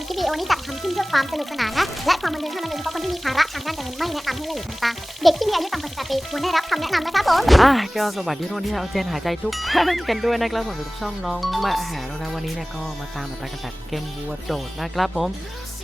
มคลิปวิดีโอนี้จัดทำขึ้นเพื่อความสนุกสนานนะ และความบันเทิงเท่านั้นโดยเฉพาะคนที่มีภาระทางด้านการเงินไม่แนะนำให้เล่นหรือทำตามเด็กที่มีอายุต่ำกว่า18ปีควรได้รับคำแนะนำนะครับผม อะก็สวัสดีทุกคนที่เอาเจนหายใจทุกท่านกันด้วยนะครับผมอยู่กับช่องน้องมาหาแล้วนะวันนี้เนี่ยก็มาตามอัตราการแตกเกมวัวโดดนะครับผม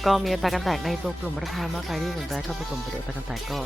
ก็มีอัตราการแตกในตัวกลุ่มระธานมาใครที่สนใจเข้าไปกลุ่มไปดูอัตราการแตกก็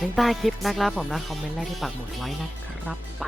ลิงก์ใต้คลิปนะครับผมนะคอมเมนต์แรกที่ปักหมุดไว้นะครับไป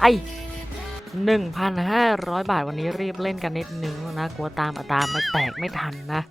1,500 บาทวันนี้รีบเล่นกันนิดนึงนะกลัวตามอัตราไม่แตกไม่ทันนะ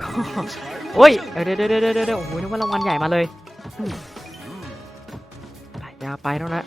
ก็โอ้ยเดี๋ยวเดี๋ยวเดี๋ยวเดี๋ยวโอ้โหนึกว่ารางวัลใหญ่มาเลยไปยาไปแล้วนะ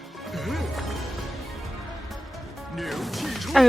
เอ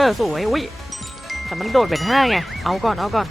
อสวยอุ้ยแต่มันโดดเป็นห้าไงเอาก่อนเอาก่อน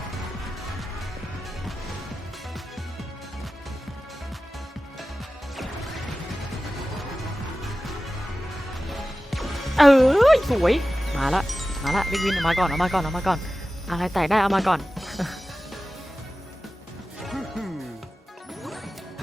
เออสวยมาละมาละบิ๊กวินเอามาก่อนเอามาก่อนเอามาก่อนอะไรแตกได้เอามาก่อน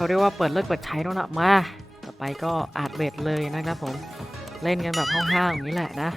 เขาเรียกว่าเปิดเลิกเปิดใช้แล้วนะมา ต่อไปก็อาดเบ็ดเลยนะครับผม เล่นกันแบบห้าวๆอย่างนี้แหละนะ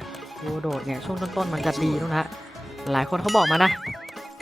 ดูโดดเนี่ยช่วงต้นๆมันจะดีแล้วนะ หลายคนเขาบอกมานะ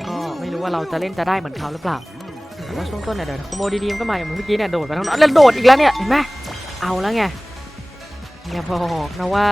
ก็ไม่รู้ว่าเราจะเล่นจะได้เหมือนเขาหรือเปล่าแต่ว่าช่วงต้นเนี่ยเดี๋ยวขโมยดีๆมันก็มาอย่างเมื่อกี้เนี่ยโดดไปทั้งนั้นแล้วโดดอีกแล้วเนี่ยเห็นไหมเอาแล้วไงอย่าบอกนะว่า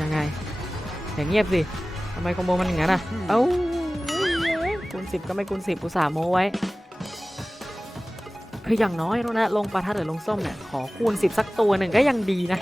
ยังไงอย่างเงียบสิ ทำไมคอมโบมันอย่างนั้นอะ เอ้าคูณสิบก็ไม่คูณสิบอุตส่าห์โมไว้ คืออย่างน้อยนะลงปลาทัดหรือลงส้มเนี่ย ขอคูณสิบสักตัวหนึ่งก็ยังดีนะ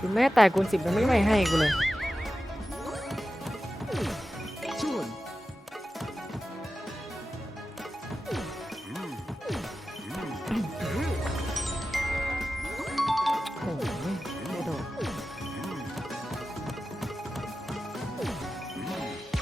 คุณแม่แต่คูณสิบมันไม่ไม่ให้กูเลย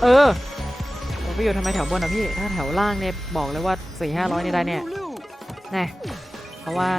เออผมไปอยู่ทำไมแถวบนอะพี่ ถ้าแถวล่างเนี่ยบอกเลยว่าสี่ห้าร้อยนี่ได้เนี่ยแน่เพราะว่า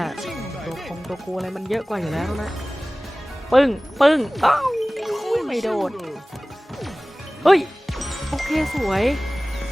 ตัวคงตัวกูอะไรมันเยอะกว่าอยู่แล้วนะ ปึ้ง ปึ้งอ้าวไม่โดน เฮ้ย โอเคสวย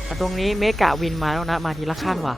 แต่ตรงนี้เมกะวินมาแล้วนะ มาทีละขั้นว่ะ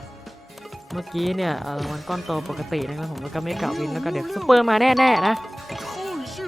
เมื่อกี้เนี่ยรางวันก้อนโตปกตินะครับผมแล้วก็เมกะวินแล้วก็เดี๋ยวซุปเปอร์มาแน่ๆนะ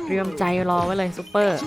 เตรียมใจรอไว้เลยซุปเปอร์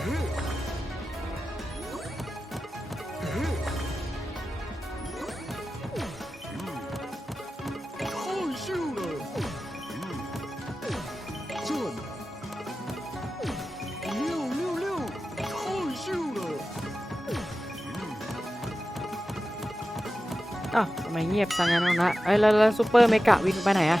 อ้าวทำไมเงียบซะงั้นเอนะไอ้แล้วแล้ซูเปอร์เมกะวินไปไหนอะ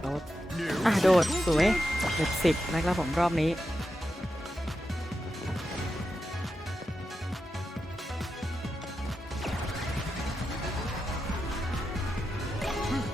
โดดอะโดดสวยเกือสิบนะครับผมรอบนี้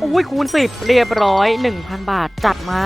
อุ้ยคูณสิบเรียบร้อยหนึ่งพันบาทจัดมา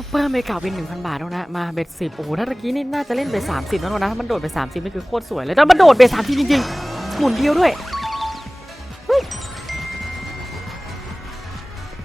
ซุปเปอร์เมกาวิน 1,000 บาทแล้วนะ มาเบ็ดสิบโอ้โหถ้าตะกี้นี่น่าจะเล่นเบ็ดสามสิบแล้วนะถ้ามันโดดเบ็ดสามสิบนี่คือโคตรสวยเลยแต่มันโดดเบ็ดสามสิบจริงๆหมุนเดียวด้วย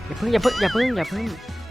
อย่าเพิ่งอย่าเพิ่งอย่าเพิ่งอย่าเพิ่ง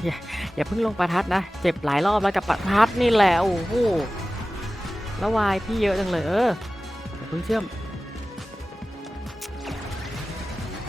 อย่าอย่าเพิ่งลงประทัดนะ เจ็บหลายรอบแล้วกับประทัดนี่แหละโอ้โหแล้ววายพี่เยอะจังเลยเอออย่าเพิ่งเชื่อม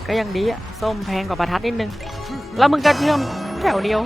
ก็ยังดีอะส้มแพงกว่าประทัดนิดนึง แล้วมึงก็เชื่อมแถวเดียว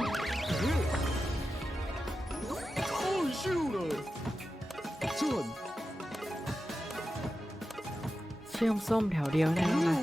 เชื่อมส้มแถวเดียวแน่นอน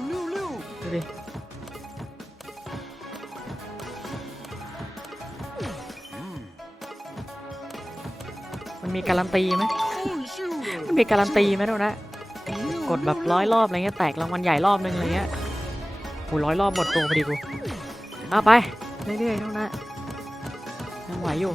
ดูดิมันมีการันตีไหมมันมีการันตีไหมดูนะกดแบบร้อยรอบอะไรเงี้ยแตกรางวัลใหญ่รอบนึงอะไรเงี้ยโหร้อยรอบหมดตัวพอดีกูเอาไปเรื่อยๆน้องนะยังไหวอยู่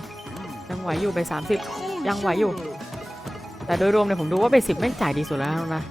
ยังไหวอยู่ไปสามสิบยังไหวอยู่ แต่โดยรวมเนี่ยผมดูว่าไปสิบไม่จ่ายดีสุดแล้วนะ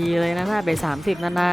ดีๆเลยนะหน้าเบสามสิบนานา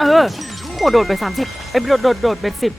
เออโหโดดไป 30 เอ้ยโดดโดดโดดเป็นสิบ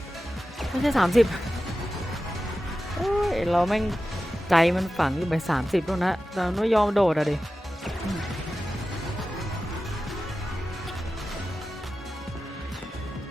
ไม่ใช่สามสิบเอ้ย เราแม่ง ใจมันฝังอยู่ไป30แล้วนะแต่ไม่ยอมโดดอะดิ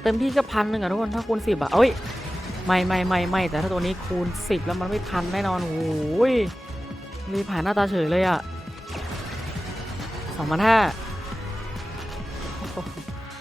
เต็มที่ก็พันหนึ่งอะทุกคนถ้าคูณ10อะเอ้ยไม่ไม่ไม่ไม่แต่ถ้าตัวนี้คูณ10แล้วมันไม่พันแน่นอนโอ้ยมีผ่านหน้าตาเฉยเลยอะสองพันห้า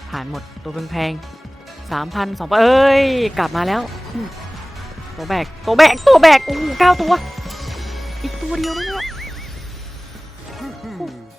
ผ่านหมดตัวแพงๆสามพันสองพันเอ้ย กลับมาแล้ว ตัวแบก ตัวแบก ตัวแบกโอ้โหเก้าตัว อีกตัวเดียวนะเนี่ย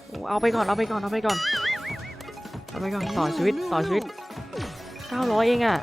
โอ้เอาไปก่อนเอาไปก่อนเอาไปก่อนเอาไปก่อนต่อชีวิตต่อชีวิตเก้าร้อยเองอะ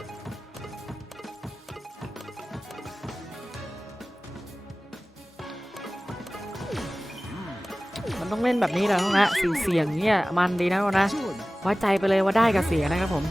มันต้องเล่นแบบนี้แหละนะสี่เสียงๆเนี่ยมันดีนะนะ准，ไว้ใจไปเลยว่าได้กับเสียนะครับผม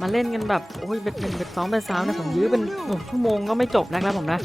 มาเล่นกันแบบโอ้ยเบ็ดหนึ่งเบ็ดสองเบ็ดสามเนี่ยผมยื้อเป็นโอ้ชั่วโมงก็ไม่จบนะครับผมนะ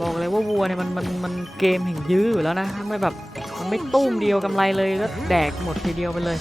บอกเลยว่าวัวเนี่ยมันมันมันเกมแห่งยื้ออยู่แล้วนะถ้าไม่แบบมันไม่ตุ้มเดียวกำไรเลยก็แดกหมดทีเดียวไปเลย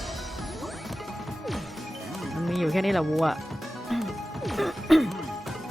มันมีอยู่แค่นี้แหละวัว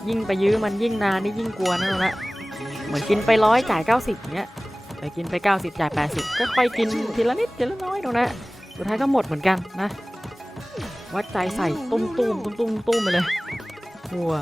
ยิ่งไปยื้อมันยิ่งนานนี่ยิ่งกลัวนั่นแหละเหมือนกินไปร้อยจ่ายเก้าสิบเนี้ยไปกินไป 90 จ่าย80 ก็ค่อยกินทีละนิดทีละน้อยตรงนั้นสุดท้ายก็หมดเหมือนกันนะ วัดใจใส่ตุ้มตุ้มตุ้มตุ้มตุ้มไปเลยวัว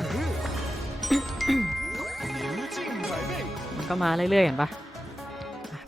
ก็มาเรื่อยๆเห็นปะ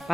ไป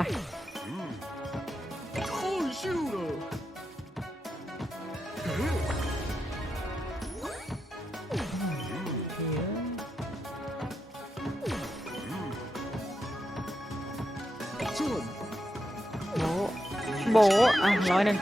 โบ อะร้อยหนึ่ง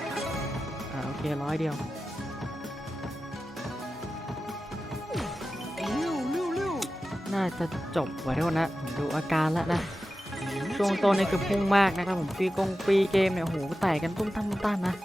อ่าโอเคร้อยเดียว น่าจะจบไว้แล้วนะผมดูอาการแล้วนะ ช่วงต้นนี่คือพุ่งมากนะครับผมฟรีกงฟรีเกมเนี่ยโอ้โหแตกกันตุ้มตั้มตุ้มตั้มนะ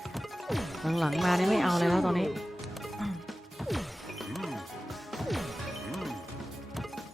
หลังๆมานี่ไม่เอาเลยแล้วตอนนี้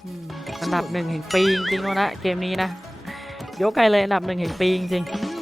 อืมอันดับหนึ่งแห่งปีจริงๆแล้วนะเกมนี้นะยกไกลเลยอันดับหนึ่งแห่งปีจริงๆ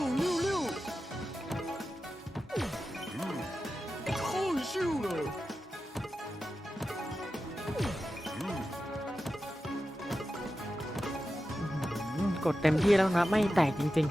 กดเต็มที่แล้วนะ ไม่แตกจริง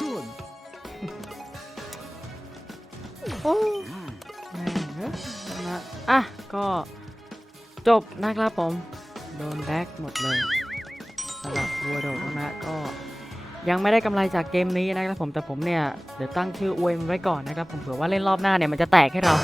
准，ๆโอ้แม่งเอ้ยนะอะ ก็จบนะครับผม โดนแบ็กหมดเลยสำหรับวัวโดดนะก็ ยังไม่ได้กำไรจากเกมนี้นะครับผมแต่ผมเนี่ยเดี๋ยวตั้งชื่ออวยมันไว้ก่อนนะครับผมเผื่อว่าเล่นรอบหน้าเนี่ยมันจะแตกให้เรา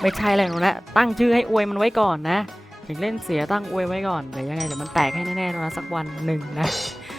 ไม่ใช่อะไรหรอกนะตั้งชื่อให้อวยมันไว้ก่อนนะถึงเล่นเสียตั้งอวยไว้ก่อนเดี๋ยวยังไงเดี๋ยวมันแตกให้แน่ๆนะสักวันหนึ่งนะ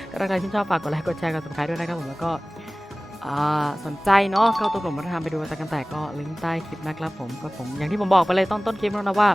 ก็ถ้าใครชื่นชอบฝากกดไลค์กดแชร์กด subscribe ด้วยนะครับผมแล้วก็สนใจเนาะเข้าตัวกลุ่มวัฒนธรรมไปดูตากันแตกก็ลิงก์ใต้คลิปนะครับผมก็ผมอย่างที่ผมบอกไปเลยต้นต้นคลิปแล้วนะว่า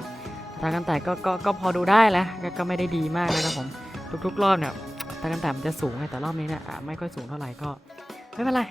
ตากันแตกก็ก็พอดูได้แหละก็ก็ไม่ได้ดีมากนะครับผมทุกๆรอบเนี่ย ต่กันแตกมันจะสูงไงแต่รอบนี้เนี่ยไม่ค่อยสูงเท่าไหร่ก็ไม่เป็นไร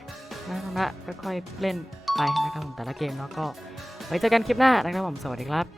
นะนะค่อยๆเล่นไปนะครับผมแต่ละเกมเนาะก็ไว้เจอกันคลิปหน้านะครับผมสวัสดีครับ